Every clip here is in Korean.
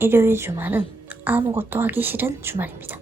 일요일 주말은 아무것도 하기 싫은 주말입니다.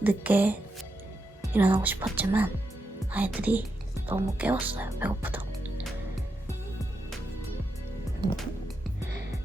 늦게 일어나고 싶었지만 아이들이 너무 깨웠어요. 배고프다고.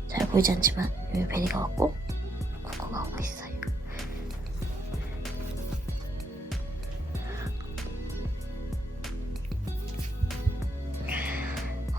잘 보이지 않지만 여기 베리가 왔고 코코가 오고 있어요.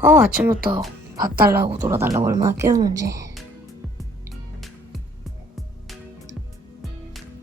어 아침부터 밥 달라고 놀아달라고 얼마나 깨우는지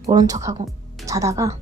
모른 척하고 자다가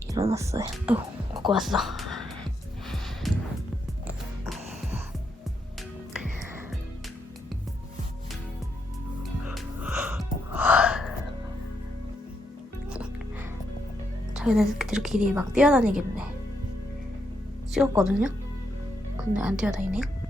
일어났어요. 아이고 코코 왔어. 자기네들끼리 막 뛰어다니겠네. 찍었거든요? 근데 안 뛰어다니네요?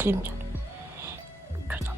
그림자. 그래서.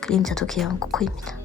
그림자도 귀여운 코코입니다.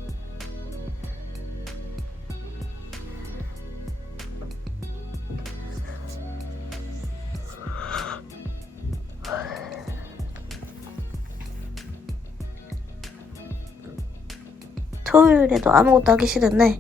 토요일에도 아무것도 하기 싫은데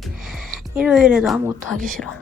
일요일에도 아무것도 하기 싫어요.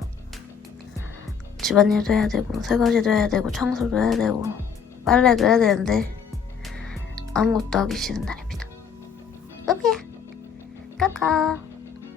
집안일도 해야 되고 설거지도 해야 되고 청소도 해야 되고 빨래도 해야 되는데 아무것도 하기 싫은 날입니다. 꾸꾸야, 까까,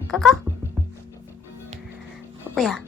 까까, 꾸꾸야, 야,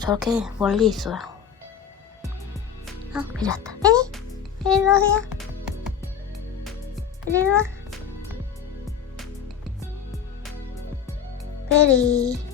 저렇게 멀리 있어요. 어, 이리 왔다. 에이, 이리 오세요. 이리 와. 베리.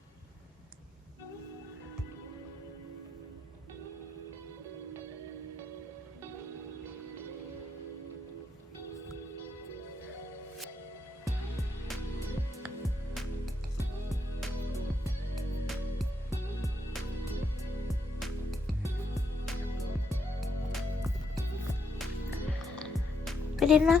삐리나?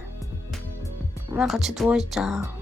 엄마랑 같이 누워있자.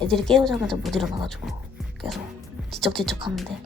애들이 깨우자마자 못 일어나가지고 계속 지적지적 하는데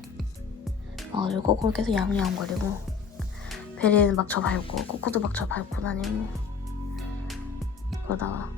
막가지고 꼬꼬 계속 야무야무거리고 베리는 막 저 밟고 꼬꼬도 막 저 밟고 다니고 그러다가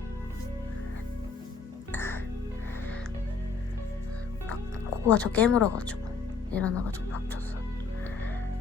코코가 저 깨물어가지고 일어나가지고 밥 줬어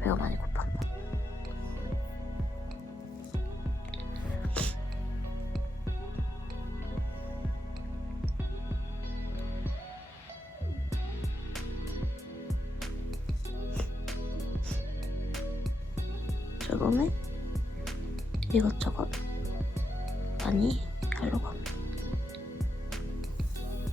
배가 많이 고팠나 저번에 이것저것 많이 하려고 합니다.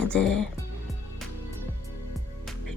애들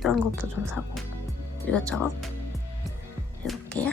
필요한 것도 좀 사고 이것저것 해볼게요.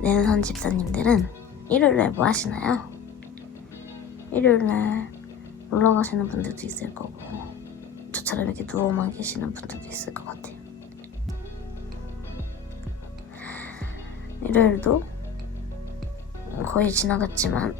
랜선 집사님들은 일요일날 뭐 하시나요? 일요일날 놀러 가시는 분들도 있을 거고 저처럼 이렇게 누워만 계시는 분들도 있을 것 같아요. 일요일도 거의 지나갔지만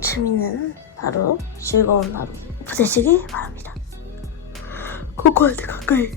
재밌는 하루, 즐거운 하루 보내시길 바랍니다. 코코한테 가까이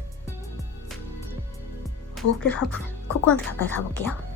어깨를 아프면 코코한테 가까이 가볼게요.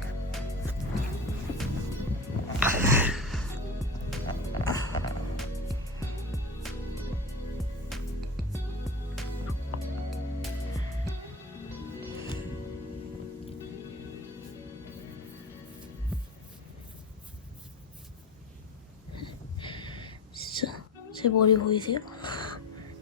제 머리 보이세요?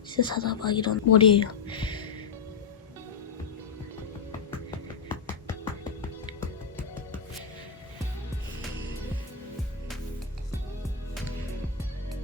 진짜 막 이런 머리예요.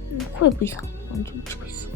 음, 코에 뭐 이상 완전 묻히고 있어.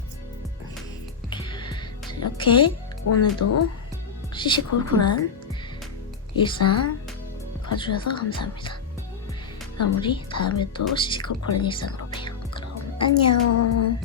자, 이렇게 오늘도 시시콜콜한 일상 봐주셔서 감사합니다. 그럼 우리 다음에 또 시시콜콜한 일상으로 봬요. 안녕.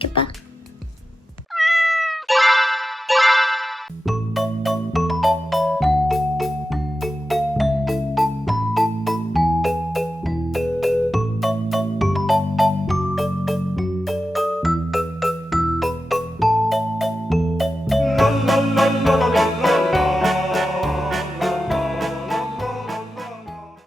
굿바.